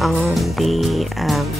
on the um,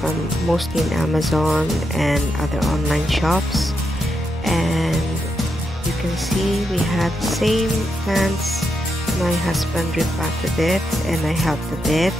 from mostly in Amazon and other online shops. And you can see we had the same plants my husband repotted it and I helped a bit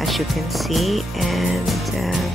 as you can see. And um,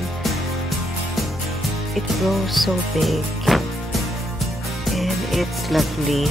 it grows so big. And it's lovely.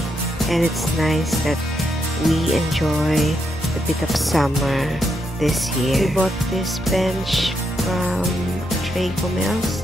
And it's nice that we enjoy a bit of summer this year. We bought this bench from Trago Mills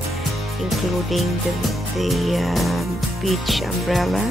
including the, the um, beach umbrella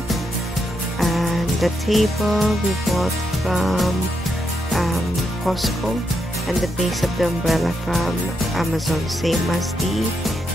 and the table we bought from um, Costco and the base of the umbrella from Amazon same as the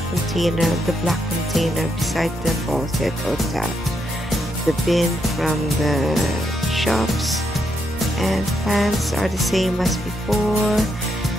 container the black container beside the faucet or tap the bin from the shops and fans are the same as before.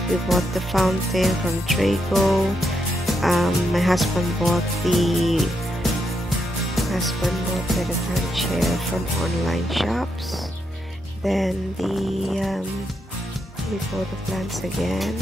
We bought the fountain from Trago. Um, my husband bought the husband bought the fan chair from online shops. Then the um, we bought the plants again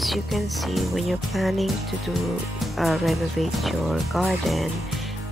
as you can see when you're planning to do uh, renovate your garden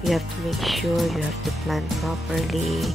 you have to make sure you have to plan properly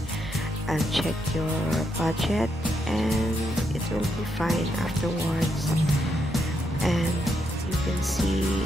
and check your budget and it will be fine afterwards. And you can see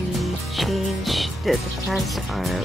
we change the, the plants are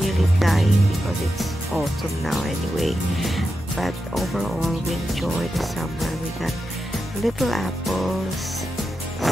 nearly dying because it's autumn now anyway. But overall we enjoy the summer. We got little apples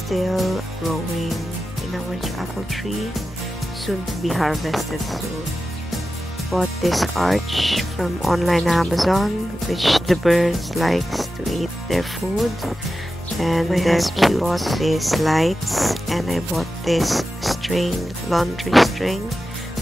still growing in our apple tree. Soon to be harvested soon. Bought this arch from online amazon which the birds likes to eat their food. And My they're cute bought these lights and i bought this string laundry string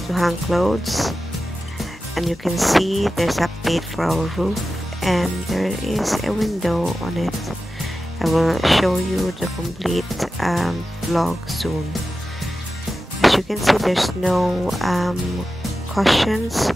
to hang clothes. And you can see there's update for our roof and there is a window on it I will show you the complete um, vlog soon. As you can see there's no um, cushions.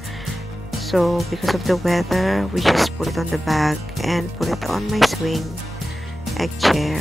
So because of the weather we just put it on the bag and put it on my swing egg chair.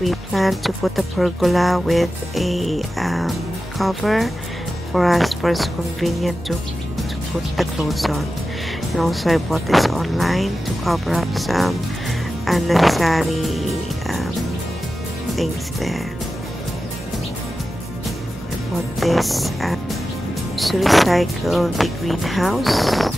We plan to put a pergola with a um, cover for us for it's convenient to, to put the clothes on. And also I bought this online to cover up some unnecessary um, things there. Bought this at to recycle the greenhouse.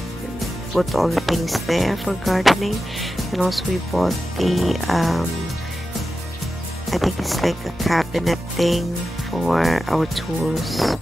Put all the things there for gardening. And also we bought the um, I think it's like a cabinet thing for our tools.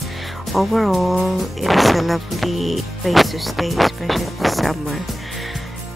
Overall it is a lovely place to stay especially summer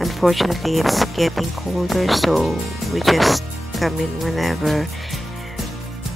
unfortunately it's getting colder so we just come in whenever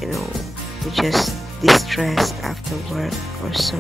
you know we just distressed after work or so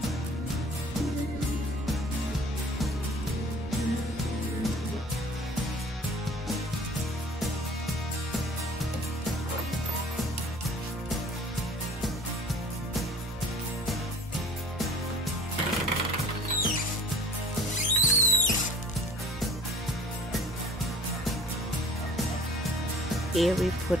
here we put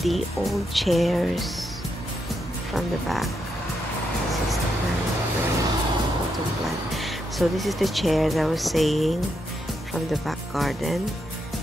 the old chairs from the back. This is the plant so this is the chairs I was saying from the back garden.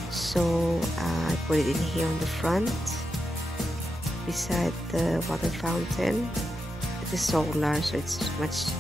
So uh, I put it in here on the front beside the water fountain. It is solar so it's much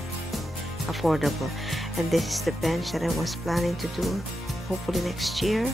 affordable. And this is the bench that I was planning to do hopefully next year.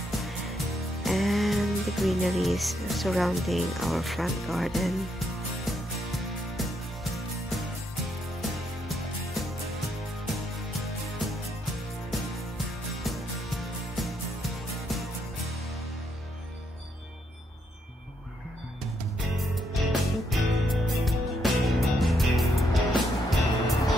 And the greeneries surrounding our front garden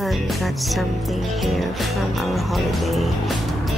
My got something here from our holiday.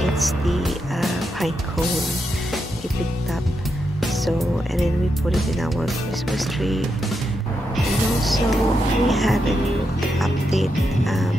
It's the uh, pine cone he picked up. So, and then we put it in our Christmas tree. And also, we have a new update, um,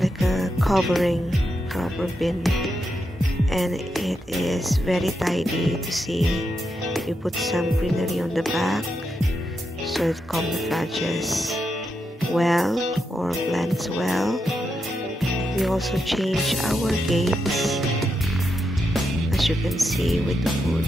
like a covering rubber bin. And it is very tidy to see. We put some greenery on the back so it camouflages well or blends well. We also change our gates as you can see with the wood.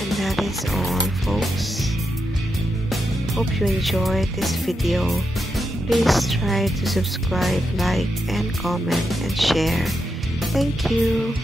And that is all folks. Hope you enjoyed this video. Please try to subscribe, like and comment and share. Thank you.